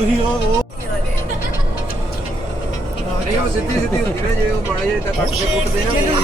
ਤੁਸੀਂ ਉਹ ਉਹ ਨਹੀਂ ਉਹ ਸਿੱਧੀ ਸਿੱਧੀ ਹੁੰਦੀ ਨਾ ਜੇ ਉਹ ਮਾੜੇ ਜਿਹੇ ਤਾਂ ਕੱਟ ਕੇ ਕੁੱਟਦੇ ਨਾ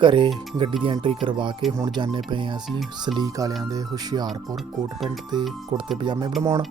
ਘਰੇ ਗੱਡੀ ਦੀ ਐਂਟਰੀ ਕਰਵਾ ਕੇ ਹੁਣ ਜਾਣੇ ਪਏ ਆ ਅਸੀਂ ਸਲੀਕ ਵਾਲਿਆਂ ਦੇ ਹੁਸ਼ਿਆਰਪੁਰ ਕੋਟ ਪੈਂਟ ਤੇ ਕੁੜਤੇ ਪਜਾਮੇ ਬਣਵਾਉਣ।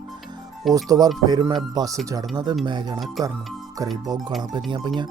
ਉਸ ਤੋਂ ਬਾਅਦ ਫਿਰ ਮੈਂ ਬੱਸ ਚੜਨਾ ਤੇ ਮੈਂ ਜਾਣਾ ਘਰ ਨੂੰ। ਘਰੇ ਬਹੁਤ ਗਾਲਾਂ ਪੈਂਦੀਆਂ ਪਈਆਂ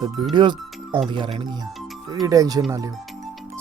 ਤੇ ਵੀਡੀਓਜ਼ ਆਉਂਦੀਆਂ ਰਹਿਣਗੀਆਂ। ਕੋਈ ਟੈਨਸ਼ਨ ਨਾ ਲਿਓ।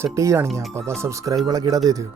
ਸੱਟੀ ਜਾਣੀਆਂ ਆਪਾਂ ਬਸ ਸਬਸਕ੍ਰਾਈਬ ਵਾਲਾ ਕਿਹੜਾ ਦੇ ਦਿਓ।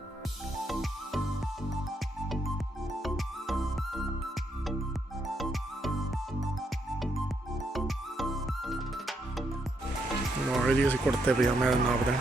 ਨੋਰੇ ਜੀ ਅਸੀਂ ਕੁੜਤੇ ਪਜਾਮੇ ਦਾ ਨਾਪ ਦੇ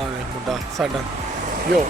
ਆ ਗਿਆ ਮੁੰਡਾ ਸਾਡਾ। ਯੋ।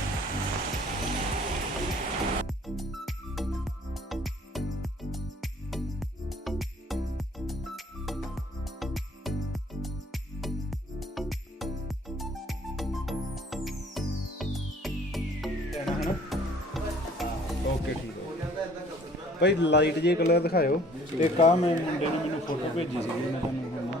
ਭਾਈ ਲਾਈਟ ਜੇ ਕਲਰ ਦਿਖਾਇਓ। ਤੇ ਕਾ ਮੈਂ ਮੁੰਡੇ ਨੇ ਮੈਨੂੰ ਫੋਟੋ ਭੇਜੀ ਸੀ ਮੈਂ ਤੁਹਾਨੂੰ ਹੁਣ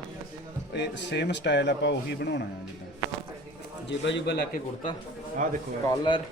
ਇਹ ਸੇਮ ਸਟਾਈਲ ਆਪਾਂ ਉਹੀ ਬਣਾਉਣਾ ਹੈ ਜਿੱਦਾਂ। ਜੇਬਾ ਜੁਬਾ ਲਾ ਕੇ ਕੁੜਤਾ। ਆਹ ਦੇਖੋ। ਕਾਲਰ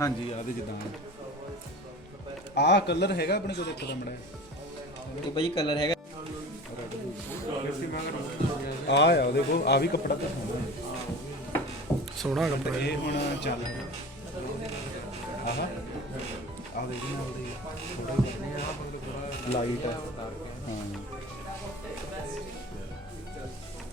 ਹਾਂਜੀ ਆਹ ਦੇ ਜਿੱਦਾਂ। ਆਹ ਕਲਰ ਹੈਗਾ ਆਪਣੇ ਕੋਲ ਦੇਖੋ ਤਾਂ ਮੜਾ ਤੇ ਭਾਜੀ ਕਲਰ ਹੈਗਾ। ਆ ਆ ਉਹਦੇ ਕੋਲ ਆ ਵੀ ਕੱਪੜਾ ਤਾਂ ਸੋਹਣਾ। ਸੋਹਣਾ ਕੱਪੜਾ ਇਹ ਹੁਣ ਚੱਲ ਆਹ ਦੇ ਜੀ ਨਾਲ ਦੇ ਥੋੜਾ ਲਾਈਟ ਹੈ ਹਾਂ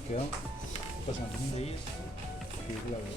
ਕਿਉਂ? ਪਸੰਦ ਨਹੀਂ ਰਹੀ ਠੀਕ ਲੱਗਦਾ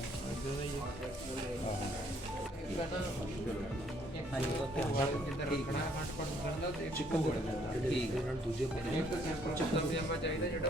ਚਿਕਨ ਦੇ ਠੀਕ ਹੈ। ਦੂਜੇ ਚਿਕਨ ਪਜਾਮਾ ਚਾਹੀਦਾ ਜਿਹੜਾ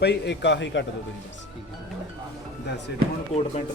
ਭਾਈ ਇੱਕ ਆਹੀ ਕੱਟ ਦੋ ਤੁਸੀਂ ਬਸ। ਠੀਕ ਹੈ। ਦੱਸ ਇਹ ਹੁਣ ਕੋਟ ਪੈਂਟ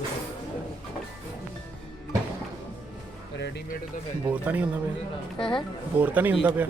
ਰੈਡੀਮੇਡ ਦਾ ਬੋਰ ਤਾਂ ਨਹੀਂ ਹੁੰਦਾ ਪਿਆ। ਬੋਰ ਤਾਂ ਨਹੀਂ ਹੁੰਦਾ ਪਿਆ।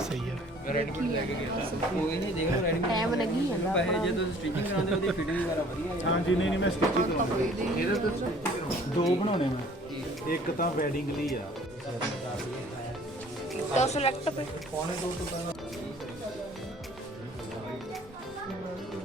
ਸਹੀ ਹੈ ਰੈਡੀਮੇਡ ਲੈ ਕੇ ਗਿਆ। ਕੋਈ ਨਹੀਂ ਦੇਖ ਲਓ ਰੈਡੀਮੇਡ ਟਾਈਮ ਲੱਗੀ ਜਾਂਦਾ ਪੈਸੇ ਜੇ ਤੁਸੀਂ ਸਟਿਚਿੰਗ ਕਰਾਉਂਦੇ ਉਹਦੀ ਫਿਟਿੰਗ ਵਗੈਰਾ ਵਧੀਆ ਹੈ। ਹਾਂਜੀ ਨਹੀਂ ਨਹੀਂ ਮੈਂ ਸਟਿਚਿੰਗ ਕਰਾਉਣਾ ਇਹਦਾ ਤੁਸੀਂ ਦੋ ਬਣਾਉਣੇ ਮੈਂ। ਇੱਕ ਤਾਂ ਵੈਡਿੰਗ ਲਈ ਆ। ਤਾਂ ਸਿਲੈਕਟ ਪੇ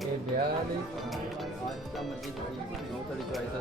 ਇਹ ਵਿਆਹ ਲਈ।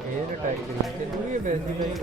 ਇਹ ਟਾਈ ਕਰੀ ਤੇ ਪੂਰੀ ਇਹ ਵੈਸੀ ਲਈ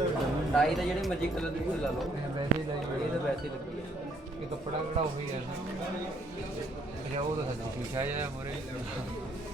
ਟਾਈ ਦਾ ਜਿਹੜੇ ਮਰਜ਼ੀ ਕਲਰ ਦੀ ਲਾ ਲਓ। ਇਹ ਵੈਸੀ ਲਈ ਇਹ ਤਾਂ ਵੈਸੀ ਲੱਗੀ ਹੈ ਇਹ ਕੱਪੜਾ ਕਿਹੜਾ ਉਹੀ ਹੈ ਨਾ। ਇਹ ਉਹ ਤਾਂ ਸੱਚੀ ਸ਼ੀਸ਼ਾ ਜਿਹਾ ਮੋਰੇ।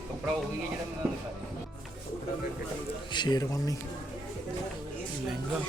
ਕੱਪੜਾ ਉਹੀ ਹੈ ਜਿਹੜਾ ਮੈਂ ਦਿਖਾਇਆ ਸ਼ੇਰਵਾਨੀ। ਲਹਿੰਗਾ।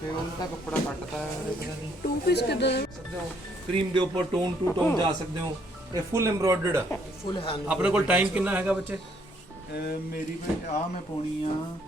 ਤੇ ਉਹਨਾਂ ਦਾ ਕੱਪੜਾ ਕੱਟਦਾ ਹੈ। ਟੂ ਪੀਸ ਕਿਦਾਂ? ਕਰੀਮ ਦੇ ਉੱਪਰ ਟੋਨ ਟੂ ਟੋਨ ਜਾ ਸਕਦੇ ਹੋ। ਇਹ ਫੁੱਲ ਐਮਬ੍ਰੋਇਡਰਡ ਹੈ ਫੁੱਲ ਹੈਂਡ ਆਪਣੇ ਕੋਲ ਟਾਈਮ ਕਿੰਨਾ ਹੈਗਾ ਬੱਚੇ? ਅਹ ਮੇਰੀ ਆ ਮੈਂ ਪਾਉਣੀ ਆ।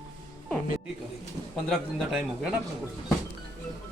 15 ਕੁ ਦਿਨ ਦਾ ਟਾਈਮ ਹੋ ਗਿਆ ਨਾ ਆਪਣੇ ਕੋਲ।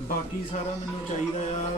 ਬਾਕੀ ਸਾਰਾ ਮੈਨੂੰ ਚਾਹੀਦਾ ਆ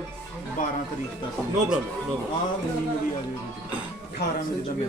12 ਤਰੀਕ ਤੱਕ। ਨੋ ਪ੍ਰੋਬਲਮ ਨੋ ਆ 19 ਨੂੰ ਵੀ ਆ ਜਾਵੇ 18 ਨੂੰ ਦਾ ਮੈਂ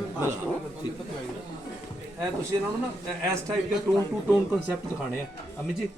ਇਹ ਤੁਸੀਂ ਇਹਨਾਂ ਨੂੰ ਨਾ ਇਹ- ਇਸ ਟਾਈਪ ਦੇ ਟੋਨ ਟੂ ਟੋਨ ਕਨਸੈਪਟ ਦਿਖਾਣੇ ਆ। ਅਮਿਤ ਜੀ।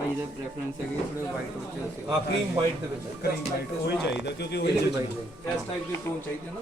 ਭਾਈ ਦਾ ਪ੍ਰੈਫਰੈਂਸ ਹੈਗੀ ਥੋੜੇ ਵਾਈਟ ਵਿੱਚ ਆ ਕਰੀਮ ਵਾਈਟ ਦੇ ਵਿੱਚ ਕਰੀਮ ਲਾਈਟ ਉਹੀ ਚਾਹੀਦਾ ਕਿਉਂਕਿ ਉਹ ਇਹਦੇ ਵਿੱਚ ਇਸ ਟਾਈਪ ਦੇ ਟੋਨ ਚਾਹੀਦੇ ਆ ਨਾ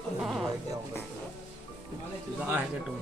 ਆ ਹੈਗਾ ਟੋਨ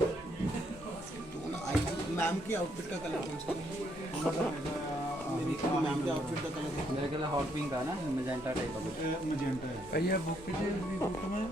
मैम की आउटफिट का कलर कौन सा है मैम के आउटफिट का कलर है ਮੇਰੇ ਕੋਲ ਹੌਟ ਪਿੰਕ ਆ ਨਾ ਮੈਜੈਂਟਾ ਟਾਈਪ ਆ ਮਜੈਂਟਾ ਹੈ ਭਈਆ ਬੁੱਕ ਜੇ ਵੀ ਬੁੱਕ ਮੈਂ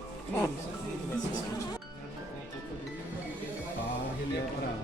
ਆ ਇਹ ਲਿਆ ਭਰਾਵਾ ਇਹ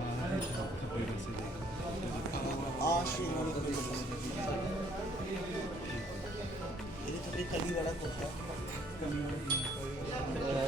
ਇਹ ਤਾਂ ਵੀ ਕਲੀ ਵਾਲਾ ਕੁੱਤਾ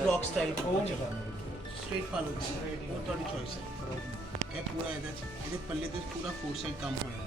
ਫਲੌਕ ਸਟਾਈਲ ਕੋਲ ਸਟ੍ਰੇਟ ਪਾਲੋ ਉਹ ਤੁਹਾਡੀ ਚੋਇਸ ਹੈ ਇਹ ਪੂਰਾ ਇਹਦਾ ਇਹਦੇ ਪੱਲੇ ਤੇ ਪੂਰਾ ਫੋਰ ਸਾਈਡ ਕੰਮ ਹੋਇਆ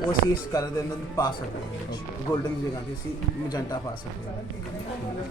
ਉਹ ਅਸੀਂ ਇਸ ਕਲਰ ਦੇ ਅੰਦਰ ਪਾ ਸਕਦੇ ਹਾਂ 골ਡਨ ਜਗ੍ਹਾ ਤੇ ਅਸੀਂ ਮਜੰਟਾ ਪਾ ਸਕਦੇ ਹਾਂ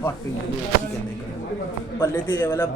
ਹੌਟ ਪਿੰਕ ਨੂੰ ਕੀ ਕਹਿੰਦੇ ਕਲਰ ਪੱਲੇ ਤੇ ਇਹ ਵਾਲਾ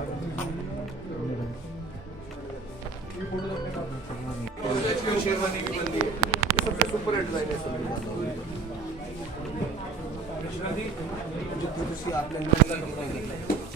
ਜਿੱਥੇ ਤੁਸੀਂ ਆਪ ਲੈਣਾ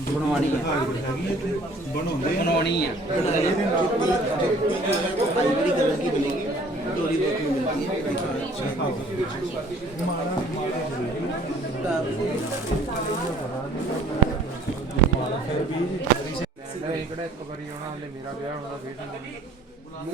ਬਣਵਾਣੀ ਹੈ ਬਣਾਉਂਦੇ ਆ ਬਣਾਉਣੀ ਹੈ आइवरी कलर की बनेगी डोरी वर्क में मिलती है ਇਹ ਕਿਹੜਾ ਇੱਕ ਵਾਰੀ ਆਉਣਾ ਹਲੇ ਮੇਰਾ ਵਿਆਹ ਹੋਣਾ ਫੇਰ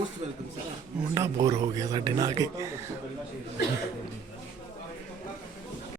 मोस्ट वेलकम सर ਮੁੰਡਾ ਬੋਰ ਹੋ ਗਿਆ ਸਾਡੇ ਨਾਲ ਆ ਕੇ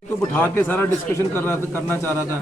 तो बिठा के सारा डिस्कशन कर रहा था करना चाह रहा था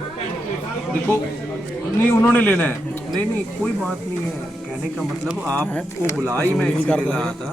देखो नहीं उन्होंने लेना है नहीं नहीं कोई बात नहीं है कहने का मतलब आपको बुला ही मैं इसलिए रहा था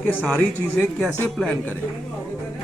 कि सारी चीज़ें कैसे प्लान करें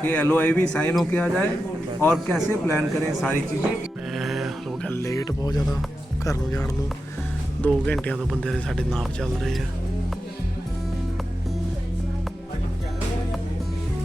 कि एल भी साइन होके आ जाए और कैसे प्लान करें सारी चीज़ें ਮੈਂ ਹੋ ਗਿਆ ਲੇਟ ਬਹੁਤ ਜ਼ਿਆਦਾ ਘਰ ਨੂੰ ਜਾਣ ਨੂੰ 2 ਘੰਟਿਆਂ ਤੋਂ ਬੰਦੇ ਦੇ ਸਾਡੇ ਨਾਪ ਚੱਲ ਰਹੇ ਆ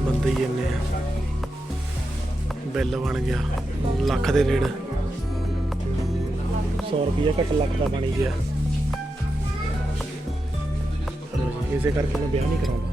ਬੰਦੇ ਹੀ ਇੰਨੇ ਆ। ਬਿੱਲ ਬਣ ਗਿਆ, ਲੱਖ ਦੇ ਨੇੜੇ। 100 ਰੁਪਏ ਘੱਟ ਲੱਖ ਦਾ ਬਣ ਗਿਆ। ਇਸੇ ਕਰਕੇ ਮੈਂ ਵਿਆਹ ਨਹੀਂ ਕਰਾਉਂਦਾ।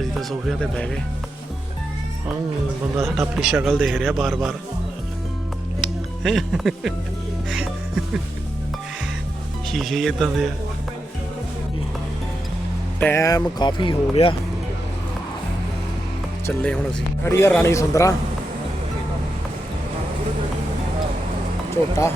ਅਸੀਂ ਤਾਂ ਸੋਫਿਆਂ ਤੇ ਬਹਿ ਗਏ। ਹਾਂ ਬੰਦਾ ਸਾਡਾ ਆਪਣੀ ਸ਼ਕਲ ਦੇਖ ਰਿਹਾ ਬਾਰ-ਬਾਰ। ਸ਼ੀਸ਼ੇ ਹੀ ਇਦਾਂ ਦੇ ਆ। ਟਾਈਮ ਕਾਫੀ ਹੋ ਗਿਆ। ਚੱਲੇ ਹੁਣ ਅਸੀਂ। ਖੜੀ ਆ ਰਾਣੀ ਸੁੰਦਰਾ। ਝੋਟਾ।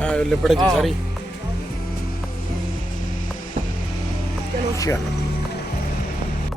ਆ ਲਿਬੜ ਗਈ ਸਾਰੀ। ਚਲੋ।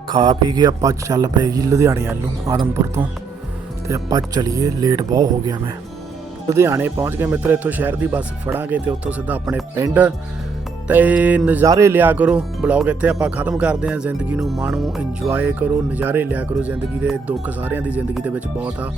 ਖਾ ਪੀ ਕੇ ਆਪਾਂ ਚੱਲ ਪਏ ਜੀ ਲੁਧਿਆਣੇ ਵੱਲ ਆਦਮਪੁਰ ਤੋਂ। ਤੇ ਆਪਾਂ ਚਲੀਏ, ਲੇਟ ਬਹੁਤ ਹੋ ਗਿਆ ਮੈਂ। ਲੁਧਿਆਣੇ ਪਹੁੰਚ ਕੇ ਮਿੱਤਰ, ਇੱਥੋਂ ਸ਼ਹਿਰ ਦੀ ਬੱਸ ਫੜਾਂਗੇ ਤੇ ਉੱਥੋਂ ਸਿੱਧਾ ਆਪਣੇ ਪਿੰਡ। ਤੇ ਨਜ਼ਾਰੇ ਲਿਆ ਕਰੋ ਬਲੌਗ ਇੱਥੇ ਆਪਾਂ ਖਤਮ ਕਰਦੇ ਹਾਂ। ਜ਼ਿੰਦਗੀ ਨੂੰ ਮਾਣੋ ਇੰਜੋਏ ਕਰੋ, ਨਜ਼ਾਰੇ ਲਿਆ ਕਰੋ। ਜ਼ਿੰਦਗੀ ਦੇ ਦੁੱਖ ਸਾਰਿਆਂ ਦੀ ਜ਼ਿੰਦਗੀ ਦੇ ਵਿੱਚ ਬਹੁਤ ਆ।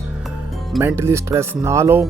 ਮੈਂਟਲੀ ਸਟ੍ਰੈਸ ਨਾ ਲਓ।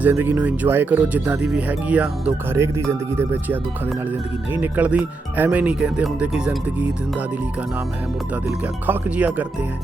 ਜ਼ਿੰਦਗੀ ਨੂੰ ਇੰਜੋਏ ਕਰੋ, ਜਿੱਦਾਂ ਦੀ ਵੀ ਹੈਗੀ ਆ। ਦੁੱਖ ਹਰੇਕ ਦੀ ਜ਼ਿੰਦਗੀ ਦੇ ਵਿੱਚ ਆ। ਦੁੱਖਾਂ ਦੇ ਨਾਲ ਜ਼ਿੰਦਗੀ ਨਹੀਂ ਨਿਕਲਦੀ। ਐਵੇਂ ਨਹੀਂ ਕਹਿੰਦੇ ਹੁੰਦੇ ਕਿ ਜ਼ਿੰਦਗੀ ਜ਼ਿੰਦਾ ਦਿਲੀ ਦਾ ਨਾਮ ਹੈ, ਮੁਰਦਾ ਦਿਲ ਕਿਆ ਖਾਕ ਜੀਆ ਕਰਤੇ ਹੈ।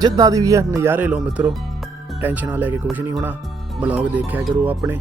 ਜਿੱਦਾਂ ਦੀ ਵੀ ਆ, ਨਜ਼ਾਰੇ ਲਓ ਮਿੱਤਰੋ। ਟੈਨਸ਼ਨਾਂ ਲੈ ਕੇ ਕੁਝ ਨਹੀਂ ਹੋਣਾ। ਬਲੌਗ ਦੇਖਿਆ ਕਰੋ ਆਪਣੇ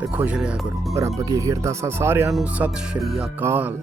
ਤੇ ਖੁਸ਼ ਰਿਹਾ ਕਰੋ। ਰੱਬ ਕੀ ਹੀ ਅਰਦਾਸਾਂ ਸਾਰਿਆਂ ਨੂੰ। ਸਤਿ ਸ਼੍ਰੀ ਅਕਾਲ।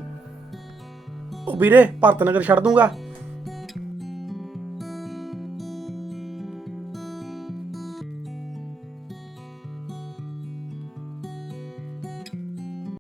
ਉਹ ਵੀਰੇ, ਭਰਤ ਨਗਰ ਛੱਡ ਦੂੰਗਾ।